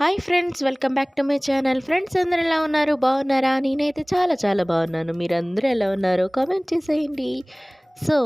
Hi friends welcome back to my channel. Friends అందరూ ఎలా ఉన్నారు? బాగున్నారా? నేనైతే చాలా చాలా బాగున్నాను. మీరందరూ ఎలా ఉన్నారో కామెంట్ చేసేయండి. సో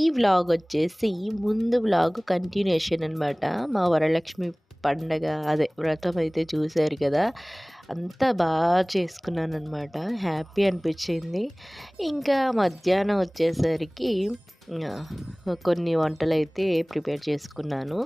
ఈ వ్లాగ్ వచ్చేసి ముందు వ్లాగ్ కంటిన్యూషన్ అనమాట మా వరలక్ష్మి పండగ అదే వ్రతం అయితే చూశారు కదా. అంతా బాగా చేసుకున్నాను అనమాట హ్యాపీ అనిపించింది. ఇంకా మధ్యాహ్నం వచ్చేసరికి కొన్ని వంటలు అయితే ప్రిపేర్ చేసుకున్నాను.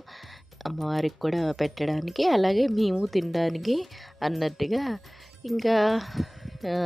అమ్మవారికి కూడా పెట్టడానికి అలాగే మేము తినడానికి అన్నట్టుగా ఇంకా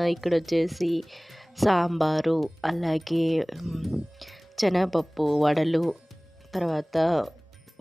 ఇక్కడ వచ్చేసి సాంబారు అలాగే శనగపప్పు వడలు తర్వాత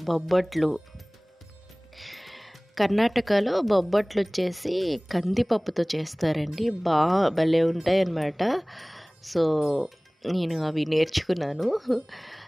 బొబ్బట్లు. కర్ణాటకలో బొబ్బట్లు వచ్చేసి కందిపప్పుతో చేస్తారండి. బాగా భలే ఉంటాయన్నమాట. సో నేను అవి నేర్చుకున్నాను.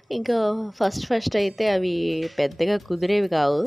ఇంకా ఫస్ట్ ఫస్ట్ అయితే అవి పెద్దగా కుదిరేవి కావు.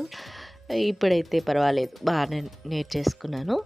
ఇప్పుడైతే పర్వాలేదు బాగానే నేర్చేసుకున్నాను.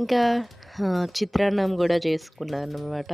ఇంకా చిత్రాన్నం కూడా చేసుకున్నాను అనమాట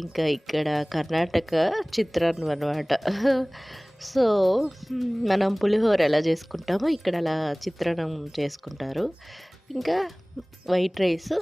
ఇంకా ఇక్కడ కర్ణాటక చిత్రాన్నం అనమాట సో మనం పులిహోర ఎలా చేసుకుంటామో ఇక్కడ అలా చిత్రాన్నం చేసుకుంటారు. ఇంకా వైట్ రైస్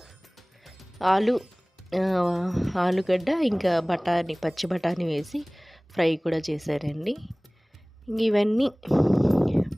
ఆలు ఆలుగడ్డ ఇంకా బఠానీ పచ్చి బఠానీ వేసి ఫ్రై కూడా చేశారండి. ఇవన్నీ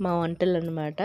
మా వంటలు అనమాట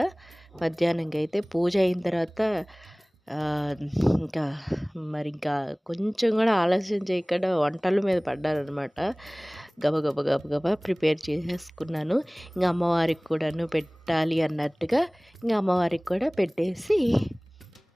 మధ్యాహ్నంకి అయితే పూజ అయిన తర్వాత ఇంకా మరి ఇంకా కొంచెం కూడా ఆలస్యం చేయకుండా వంటల మీద పడ్డారనమాట గబగబ గబగబా ప్రిపేర్ చేసేసుకున్నాను. ఇంకా అమ్మవారికి కూడాను పెట్టాలి అన్నట్టుగా ఇంకా అమ్మవారికి కూడా పెట్టేసి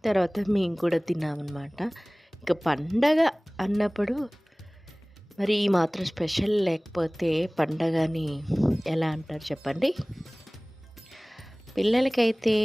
తర్వాత మేము కూడా తిన్నామన్నమాట. ఇంకా పండగ అన్నప్పుడు మరి ఈ మాత్రం స్పెషల్ లేకపోతే పండగని ఎలా అంటారు చెప్పండి? పిల్లలకైతే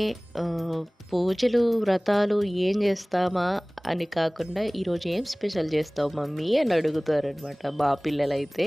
పూజలు వ్రతాలు ఏం చేస్తామా అని కాకుండా ఈరోజు ఏం స్పెషల్ చేస్తావు మమ్మీ అని అడుగుతారనమాట మా పిల్లలైతే.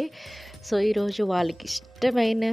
సో ఈరోజు వాళ్ళకి ఇష్టమైన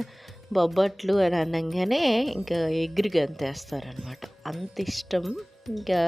బొబ్బట్లు అని అనగానే ఇంకా ఎగిరి గంతేస్తారనమాట అంత ఇష్టం. ఇంకా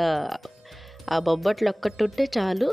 ఆ బొబ్బట్లు ఒక్కటి ఉంటే చాలు.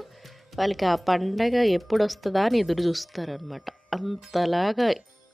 వాళ్ళకి ఆ పండగ ఎప్పుడు వస్తుందా అని ఎదురు చూస్తారనమాట అంతలాగా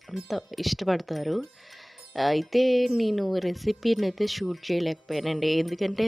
అంత ఇష్టపడతారు. అయితే నేను రెసిపీని అయితే షూట్ చేయలేకపోయానండి. ఎందుకంటే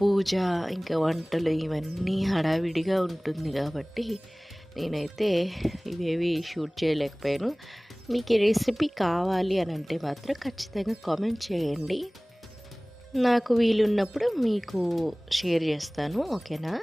పూజ ఇంకా వంటలు ఇవన్నీ హడావిడిగా ఉంటుంది కాబట్టి నేనైతే ఇవేవి షూట్ చేయలేకపోయాను. మీకు ఈ రెసిపీ కావాలి అని అంటే మాత్రం ఖచ్చితంగా కామెంట్ చేయండి. నాకు వీలున్నప్పుడు మీకు షేర్ చేస్తాను ఓకేనా?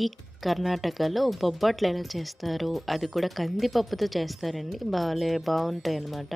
ఈ కర్ణాటకలో బొబ్బట్లు ఎలా చేస్తారు? అది కూడా కందిపప్పుతో చేస్తారండి. బాలే బాగుంటాయి అన్నమాట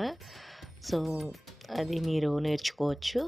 సో అది మీరు నేర్చుకోవచ్చు.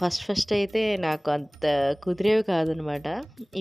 ఫస్ట్ ఫస్ట్ అయితే నాకు అంత కుదిరేవి కాదనమాట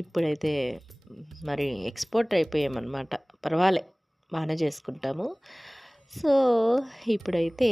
ఇప్పుడైతే మరి ఎక్స్పోర్ట్ అయిపోయామన్నమాట. పర్వాలే బాగానే చేసుకుంటాము. సో ఇప్పుడైతే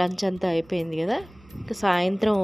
లంచ్ అంతా అయిపోయింది కదా. ఇంకా సాయంత్రం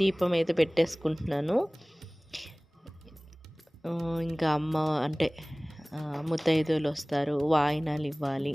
దీపం అయితే పెట్టేసుకుంటున్నాను. ఇంకా అమ్మ అంటే ముత్తైదువులు వస్తారు వాయినాలు ఇవ్వాలి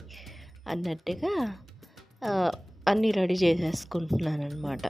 అన్నట్టుగా అన్నీ రెడీ చేసేసుకుంటున్నాను అనమాట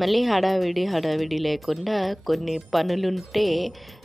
మళ్ళీ హడావిడి హడావిడి లేకుండా కొన్ని పనులుంటే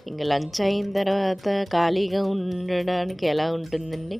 ఇంకా లంచ్ అయిన తర్వాత ఖాళీగా ఉండడానికి ఎలా ఉంటుందండి?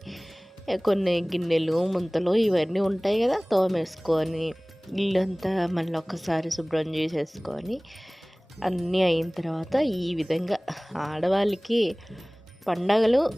కొన్ని గిన్నెలు ముంతలు ఇవన్నీ ఉంటాయి కదా తోమేసుకొని ఇల్లంతా మళ్ళీ ఒక్కసారి శుభ్రం చేసేసుకొని అన్నీ అయిన తర్వాత ఈ విధంగా ఆడవాళ్ళకి పండగలు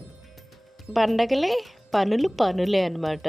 పండగలే పనులు పనులే అన్నమాట.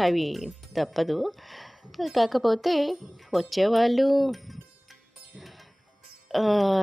అవి తప్పదు. కాకపోతే వచ్చేవాళ్ళు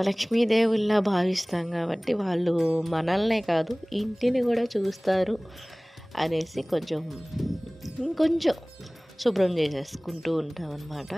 లక్ష్మీదేవుల్లా భావిస్తాం కాబట్టి వాళ్ళు మనల్నే కాదు ఇంటిని కూడా చూస్తారు అనేసి కొంచెం ఇంకొంచెం శుభ్రం చేసేసుకుంటూ ఉంటాం అన్నమాట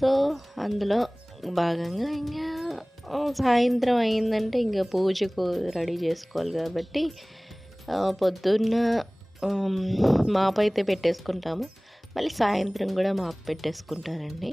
సో అందులో భాగంగా ఇంకా సాయంత్రం అయిందంటే ఇంకా పూజకు రెడీ చేసుకోవాలి కాబట్టి పొద్దున్న మాపు అయితే పెట్టేసుకుంటాము. మళ్ళీ సాయంత్రం కూడా మాపు పెట్టేసుకుంటానండి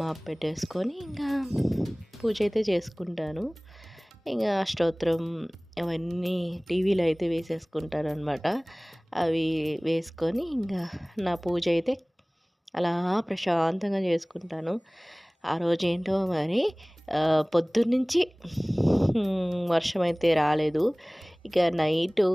మాపు పెట్టేసుకొని ఇంకా పూజ అయితే చేసుకుంటాను. ఇంకా అష్టోత్తరం అవన్నీ టీవీలో అయితే వేసేసుకుంటాను అనమాట అవి వేసుకొని ఇంకా నా పూజ అయితే అలా ప్రశాంతంగా చేసుకుంటాను. ఆ రోజు ఏంటో మరి పొద్దున్నుంచి వర్షం అయితే రాలేదు. ఇక నైటు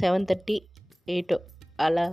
సెవెన్ థర్టీ ఎయిట్ అలా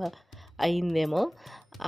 అయిందేమో.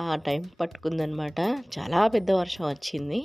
ఆ టైం పట్టుకుందనమాట. చాలా పెద్ద వర్షం వచ్చింది.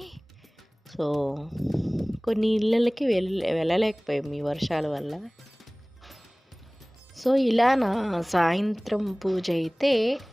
సో కొన్ని ఇళ్ళకి వెళ్ళ వెళ్ళలేకపోయాం ఈ వర్షాల వల్ల. సో ఇలా నా సాయంత్రం పూజ అయితే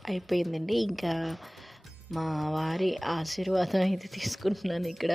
అయిపోయిందండి. ఇంకా మా వారి ఆశీర్వాదం అయితే తీసుకుంటున్నాను ఇక్కడ.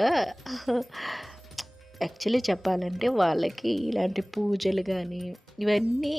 యాక్చువల్లీ చెప్పాలంటే వాళ్ళకి ఇలాంటి పూజలు కానీ ఇవన్నీ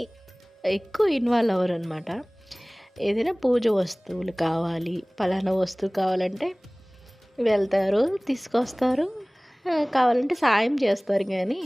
ఎక్కువ ఇన్వాల్వ్ అవ్వరు అనమాట ఏదైనా పూజ వస్తువులు కావాలి పలానా వస్తువు కావాలంటే వెళ్తారు తీసుకొస్తారు. కావాలంటే సాయం చేస్తారు కానీ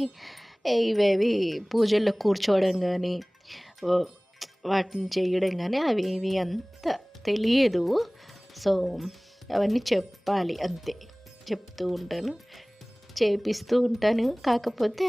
ఇవేవి పూజల్లో కూర్చోవడం కానీ వాటిని చేయడం కానీ అవి ఇవి అంత తెలియదు. సో అవన్నీ చెప్పాలి అంతే. చెప్తూ ఉంటాను. చేపిస్తూ ఉంటాను. కాకపోతే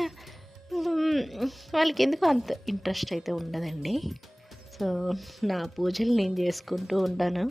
వాళ్ళకి ఎందుకు అంత ఇంట్రెస్ట్ అయితే ఉండదండి. సో నా పూజలు నేను చేసుకుంటూ ఉంటాను.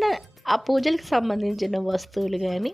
నా ఆ పూజలకు సంబంధించిన వస్తువులు కానీ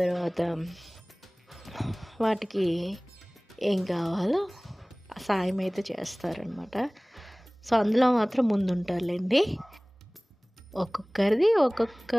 తర్వాత వాటికి ఏం కావాలో సాయం అయితే చేస్తారనమాట సో అందులో మాత్రం ముందుంటారులేండి. ఒక్కొక్కరిది ఒక్కొక్క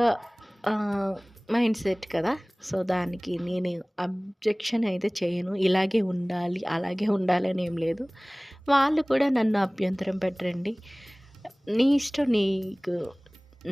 మైండ్ సెట్ కదా. సో దానికి నేను అబ్జెక్షన్ అయితే చేయను. ఇలాగే ఉండాలి అలాగే ఉండాలని ఏం లేదు. వాళ్ళు కూడా నన్ను అభ్యంతరం పెట్టరండి. నీ ఇష్టం నీకు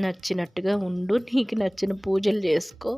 నచ్చినట్టుగా ఉండు నీకు నచ్చిన పూజలు చేసుకో.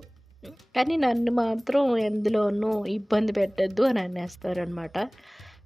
కానీ నన్ను మాత్రం ఎందులోనూ ఇబ్బంది పెట్టద్దు అని అనేస్తారనమాట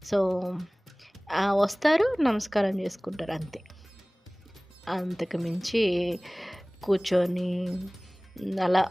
సో వస్తారు నమస్కారం చేసుకుంటారు అంతే. అంతకు మించి కూర్చొని అలా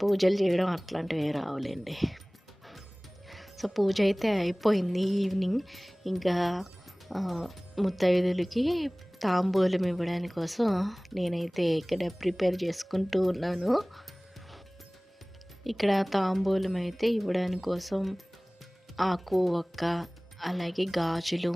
పూజలు చేయడం అట్లాంటివి రావులేండి. సో పూజ అయితే అయిపోయింది ఈవినింగ్. ఇంకా ముత్తైదులకి తాంబూలం ఇవ్వడానికి కోసం నేనైతే ఇక్కడ ప్రిపేర్ చేసుకుంటూ ఉన్నాను. ఇక్కడ తాంబూలం అయితే ఇవ్వడానికి కోసం ఆకు ఒక్క అలాగే గాజులు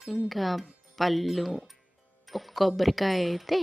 ఇంకా పళ్ళు ఒక కొబ్బరికాయ అయితే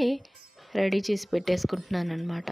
రెడీ చేసి పెట్టేసుకుంటున్నాను అనమాట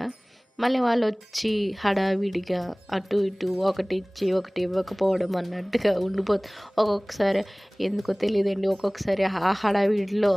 మళ్ళీ వాళ్ళు వచ్చి హడావిడిగా అటు ఇటు ఒకటి ఇచ్చి ఒకటి ఇవ్వకపోవడం అన్నట్టుగా ఉండిపో ఒక్కొక్కసారి ఎందుకో తెలియదండి ఒక్కొక్కసారి ఆ హడావిడిలో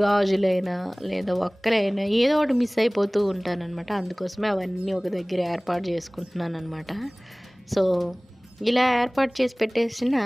గాజులైనా లేదా ఒక్కలైనా ఏదో ఒకటి మిస్ అయిపోతూ ఉంటానన్నమాట. అందుకోసమే అవన్నీ ఒక దగ్గర ఏర్పాటు చేసుకుంటున్నాను అనమాట సో ఇలా ఏర్పాటు చేసి పెట్టేసిన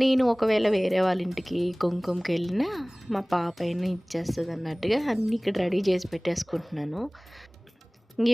నేను ఒకవేళ వేరే వాళ్ళ ఇంటికి కుంకుమకి వెళ్ళినా మా పాప అయినా ఇచ్చేస్తుంది అన్నట్టుగా అన్నీ ఇక్కడ రెడీ చేసి పెట్టేసుకుంటున్నాను.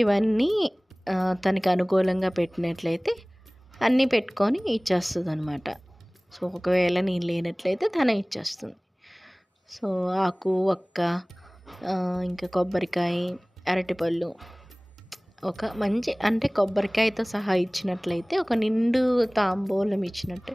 ఇవన్నీ తనకి అనుకూలంగా పెట్టినట్లయితే అన్నీ పెట్టుకొని ఇచ్చేస్తుంది అనమాట సో ఒకవేళ నేను లేనట్లయితే తన ఇచ్చేస్తుంది. సో ఆకు ఒక్క ఇంకా కొబ్బరికాయ అరటిపళ్ళు ఒక మంచి అంటే కొబ్బరికాయతో సహా ఇచ్చినట్లయితే ఒక నిండు తాంబూలం ఇచ్చినట్టు.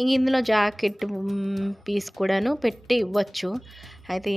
ఇంక ఇందులో జాకెట్ పీస్ కూడాను పెట్టి ఇవ్వచ్చు. అయితే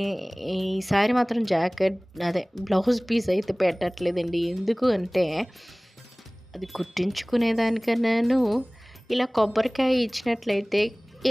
ఈసారి మాత్రం జాకెట్ అదే బ్లౌజ్ పీస్ అయితే పెట్టట్లేదండి. ఎందుకు అంటే అది కుట్టించుకునేదానికన్నాను ఇలా కొబ్బరికాయ ఇచ్చినట్లయితే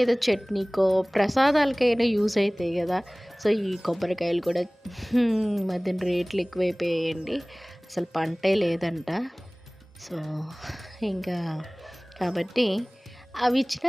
ఏదో చట్నీకో ప్రసాదాలకైనా యూజ్ అవుతాయి కదా. సో ఈ కొబ్బరికాయలు కూడా మధ్యన రేట్లు ఎక్కువైపోయాయండి. అసలు పంటే లేదంట. సో ఇంకా కాబట్టి అవి ఇచ్చిన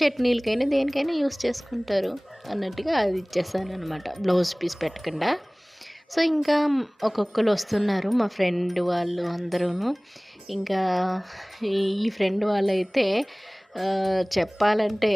చట్నీలకైనా దేనికైనా యూస్ చేసుకుంటారు అన్నట్టుగా అది ఇచ్చేసాను అనమాట బ్లౌజ్ పీస్ పెట్టకుండా. సో ఇంకా ఒక్కొక్కరు వస్తున్నారు మా ఫ్రెండ్ వాళ్ళు అందరూ ఇంకా ఈ ఫ్రెండ్ వాళ్ళైతే చెప్పాలంటే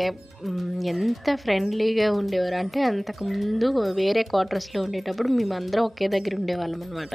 ఎంత ఫ్రెండ్లీగా ఉండేవారు. అంటే అంతకుముందు వేరే క్వార్టర్స్లో ఉండేటప్పుడు మేమందరం ఒకే దగ్గర ఉండేవాళ్ళం అనమాట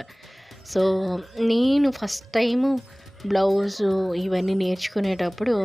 సో నేను ఫస్ట్ టైము బ్లౌజు ఇవన్నీ నేర్చుకునేటప్పుడు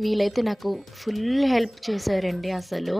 వీళ్ళైతే నాకు ఫుల్ హెల్ప్ చేశారండి అసలు.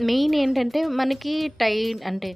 మెయిన్ ఏంటంటే మనకి టై అంటే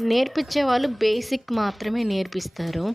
నేర్పించే వాళ్ళు బేసిక్ మాత్రమే నేర్పిస్తారు.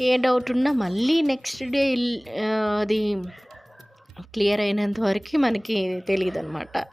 ఏ డౌట్ ఉన్నా మళ్ళీ నెక్స్ట్ డే అది క్లియర్ అయినంత వరకు మనకి తెలియదు అనమాట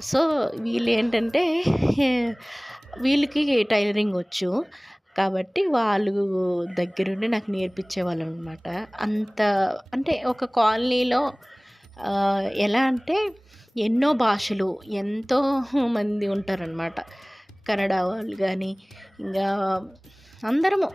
సో వీళ్ళు ఏంటంటే వీళ్ళకి టైలరింగ్ వచ్చు. కాబట్టి వాళ్ళు దగ్గరుండి నాకు నేర్పించేవాళ్ళు అనమాట అంత అంటే ఒక కాలనీలో ఎలా అంటే ఎన్నో భాషలు ఎంతో మంది ఉంటారనమాట కన్నడ వాళ్ళు కానీ ఇంకా అందరము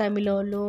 తమిళోళ్ళు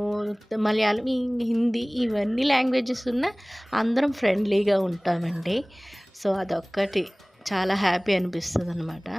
మలయాళం హిందీ ఇవన్నీ లాంగ్వేజెస్ ఉన్న అందరం ఫ్రెండ్లీగా ఉంటామండి. సో అదొక్కటి చాలా హ్యాపీ అనిపిస్తుంది అనమాట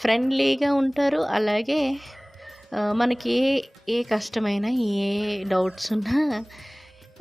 ఫ్రెండ్లీగా ఉంటారు అలాగే మనకి ఏ ఏ కష్టమైనా ఏ డౌట్స్ ఉన్నా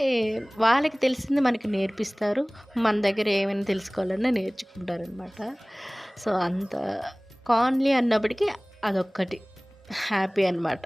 ఏ వాళ్ళకి తెలిసింది మనకి నేర్పిస్తారు. మన దగ్గర ఏమైనా తెలుసుకోవాలన్నా నేర్చుకుంటారు అనమాట సో అంత కాన్లీ అన్నప్పటికీ అదొక్కటి. హ్యాపీ అనమాట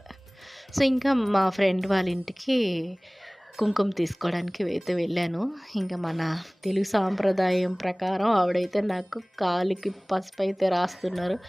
సో ఇంకా మా ఫ్రెండ్ వాళ్ళ ఇంటికి కుంకుమ తీసుకోవడానికి అయితే వెళ్ళాను. ఇంకా మన తెలుగు సాంప్రదాయం ప్రకారం ఆవిడైతే నాకు కాలికి పసుపు అయితే రాస్తున్నారు.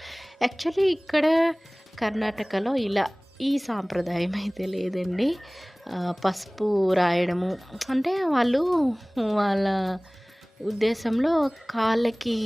యాక్చువల్లీ ఇక్కడ కర్ణాటకలో ఇలా ఈ సాంప్రదాయం అయితే లేదండి. పసుపు రాయడము అంటే వాళ్ళు వాళ్ళ ఉద్దేశంలో కాళ్ళకి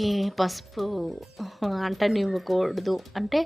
పసుపు అంటనివ్వకూడదు. అంటే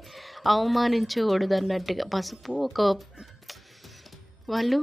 అవమానించకూడదు అన్నట్టుగా పసుపు ఒక వాళ్ళు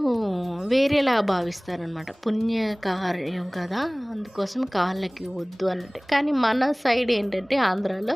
వేరేలా భావిస్తారనమాట పుణ్యకార్యం కదా అందుకోసం కాళ్ళకి వద్దు అన్నట్టు. కానీ మన సైడ్ ఏంటంటే ఆంధ్రాలో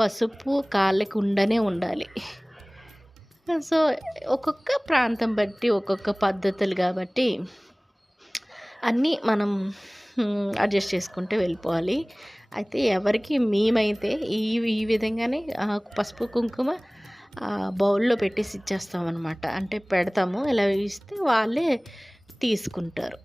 పసుపు కాళ్ళకి ఉండనే ఉండాలి. సో ఒక్కొక్క ప్రాంతం బట్టి ఒక్కొక్క పద్ధతులు కాబట్టి అన్నీ మనం అడ్జస్ట్ చేసుకుంటూ వెళ్ళిపోవాలి. అయితే ఎవరికి మేమైతే ఈ ఈ విధంగానే పసుపు కుంకుమ బౌల్లో పెట్టేసి ఇచ్చేస్తామన్నమాట. అంటే పెడతాము ఇలా ఇస్తే వాళ్ళే తీసుకుంటారు.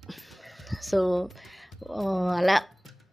సో అలా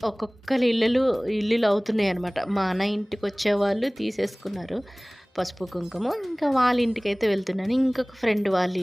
ఒక్కొక్కరి ఇల్లులు ఇల్లులు అవుతున్నాయి అనమాట మా అన్న ఇంటికి వచ్చేవాళ్ళు తీసేసుకున్నారు పసుపు కుంకుమ. ఇంకా వాళ్ళ ఇంటికి అయితే వెళ్తున్నాను. ఇంకొక ఫ్రెండ్ వాళ్ళ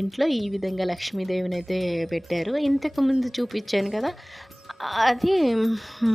ఇంట్లో ఈ విధంగా లక్ష్మీదేవిని అయితే పెట్టారు. ఇంతకు ముందు చూపించాను కదా అది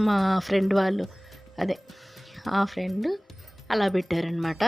మా ఫ్రెండ్ వాళ్ళు అదే ఆ ఫ్రెండ్ అలా పెట్టారనమాట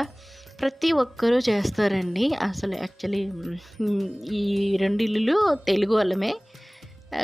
ప్రతి ఒక్కరూ చేస్తారండి. అసలు యాక్చువల్లీ ఈ రెండు ఇల్లులు తెలుగు వాళ్ళమే.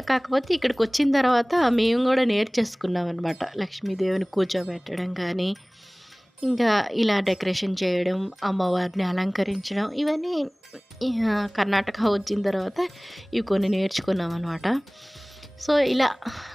కాకపోతే ఇక్కడికి వచ్చిన తర్వాత మేము కూడా నేర్చేసుకున్నాం అనమాట లక్ష్మీదేవిని కూర్చోబెట్టడం కానీ ఇంకా ఇలా డెకరేషన్ చేయడం అమ్మవారిని అలంకరించడం ఇవన్నీ కర్ణాటక వచ్చిన తర్వాత ఇవి కొన్ని నేర్చుకున్నాం అనమాట సో ఇలా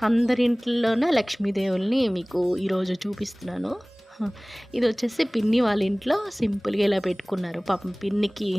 అందరింట్లోనే లక్ష్మీదేవుల్ని మీకు ఈరోజు చూపిస్తున్నాను. ఇది వచ్చేసి పిన్ని వాళ్ళ ఇంట్లో సింపుల్గా ఇలా పెట్టుకున్నారు. పాపం పిన్నికి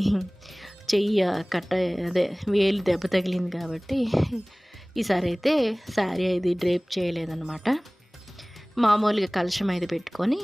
చెయ్యి కట్ట అదే వేలు దెబ్బ తగిలింది కాబట్టి ఈసారి అయితే శారీ అది డ్రేప్ చేయలేదన్నమాట. మామూలుగా కలశం అయితే పెట్టుకొని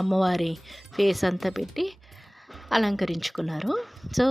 అమ్మవారి ఫేస్ అంతా పెట్టి అలంకరించుకున్నారు. సో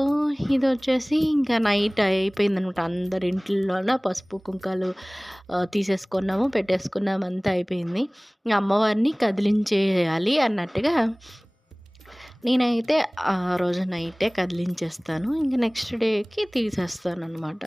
ఇది వచ్చేసి ఇంకా నైట్ అయిపోయిందనమాట అందరి ఇంట్లోన పసుపు కుంకాలు తీసేసుకున్నాము పెట్టేసుకున్నాము అంతా అయిపోయింది. ఇంకా అమ్మవారిని కదిలించేయాలి అన్నట్టుగా నేనైతే ఆ రోజు నైటే కదిలించేస్తాను. ఇంకా నెక్స్ట్ డేకి తీసేస్తాను అనమాట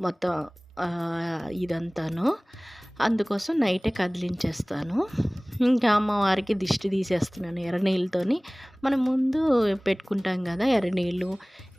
మొత్తం ఇదంతాను. అందుకోసం నైటే కదిలించేస్తాను. ఇంకా అమ్మవారికి దిష్టి తీసేస్తున్నాను ఎర్రనీళ్ళతోని. మనం ముందు పెట్టుకుంటాం కదా ఎర్రనీళ్ళు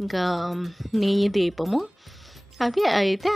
ఇంకా నెయ్యి దీపము. అవి అయితే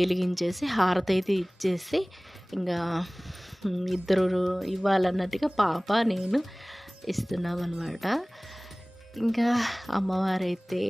వెలిగించేసి హారతి అయితే ఇచ్చేసి ఇంకా ఇద్దరు ఇవ్వాలన్నట్టుగా పాప నేను ఇస్తున్నాం అనమాట ఇంకా అమ్మవారైతే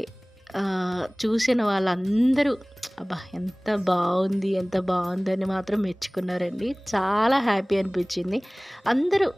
చూసిన వాళ్ళందరూ అబ్బా ఎంత బాగుంది ఎంత బాగుందని మాత్రం మెచ్చుకున్నారండి. చాలా హ్యాపీ అనిపించింది. అందరూ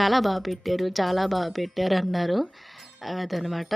చాలా బాగా పెట్టారు చాలా బాగా పెట్టారు అన్నారు. అదనమాట.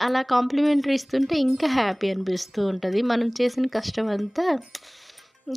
అలా కాంప్లిమెంటరీ ఇస్తుంటే ఇంకా హ్యాపీ అనిపిస్తూ ఉంటుంది. మనం చేసిన కష్టం అంతా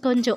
కొంచెం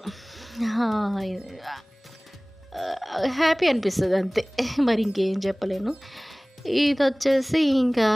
హ్యాపీ అనిపిస్తుంది అంతే. మరి ఇంకేం చెప్పలేను. ఇది వచ్చేసి ఇంకా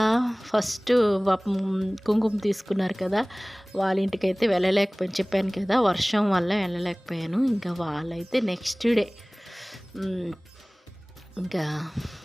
ఫస్ట్ కుంకుమ తీసుకున్నారు కదా. వాళ్ళ ఇంటికి అయితే వెళ్ళలేకపోయాను. చెప్పాను కదా వర్షం వల్ల వెళ్ళలేకపోయాను. ఇంకా వాళ్ళైతే నెక్స్ట్ డే ఇంకా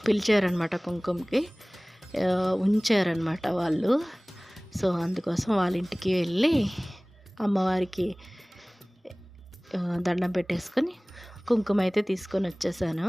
పిలిచారనమాట కుంకుమకి. ఉంచారనమాట వాళ్ళు. సో అందుకోసం వాళ్ళ ఇంటికి వెళ్ళి అమ్మవారికి దండం పెట్టేసుకొని కుంకుమ అయితే తీసుకొని వచ్చేసాను.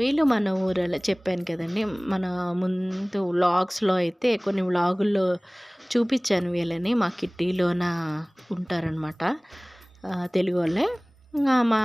వీళ్ళు మన ఊరలో చెప్పాను కదండి. మన ముందు వ్లాగ్స్లో అయితే కొన్ని వ్లాగుల్లో చూపించాను వీళ్ళని. మా కిట్టీలోన ఉంటారనమాట తెలుగు వాళ్ళే. మా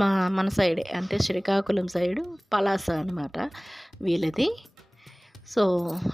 మా మన సైడే అంటే శ్రీకాకుళం సైడు పలాస అనమాట వీళ్ళది. సో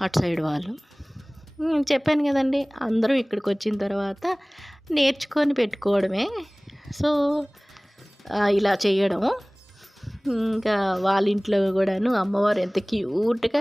అటు సైడ్ వాళ్ళు. చెప్పాను కదండి అందరూ ఇక్కడికి వచ్చిన తర్వాత నేర్చుకొని పెట్టుకోవడమే. సో ఇలా చేయడం ఇంకా వాళ్ళ ఇంట్లో కూడాను అమ్మవారు ఎంత క్యూట్గా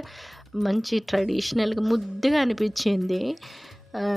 మంచి ట్రెడిషనల్గా ముద్దుగా అనిపించింది.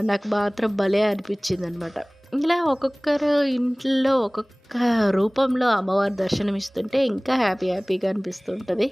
నాకు మాత్రం భలే అనిపించింది అనమాట ఇలా ఒక్కొక్కరు ఇంట్లో ఒక్కొక్క రూపంలో అమ్మవారి దర్శనం ఇస్తుంటే ఇంకా హ్యాపీ హ్యాపీగా అనిపిస్తుంటుంది.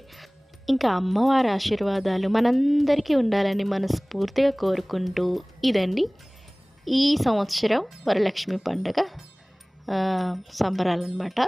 ఇంకా అమ్మవారి ఆశీర్వాదాలు మనందరికీ ఉండాలని మనస్ఫూర్తిగా కోరుకుంటూ ఇదండి. ఈ సంవత్సరం వరలక్ష్మి పండుగ సంబరాలన్నమాట.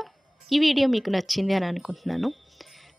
ఈ వీడియో మీకు నచ్చింది అని అనుకుంటున్నాను.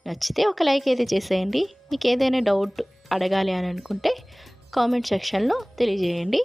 నచ్చితే ఒక లైక్ అయితే చేసేయండి. మీకు ఏదైనా డౌట్ అడగాలి అని అనుకుంటే కామెంట్ సెక్షన్లో తెలియజేయండి.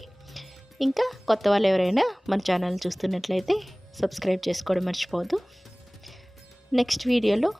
ఇంకా కొత్త వాళ్ళు ఎవరైనా మన ఛానల్ చూస్తున్నట్లయితే సబ్స్క్రైబ్ చేసుకోవడం మర్చిపోవద్దు. నెక్స్ట్ వీడియోలో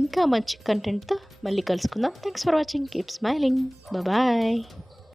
ఇంకా మంచి కంటెంట్తో మళ్ళీ కలుసుకుందాం. Thanks for watching keep smiling bye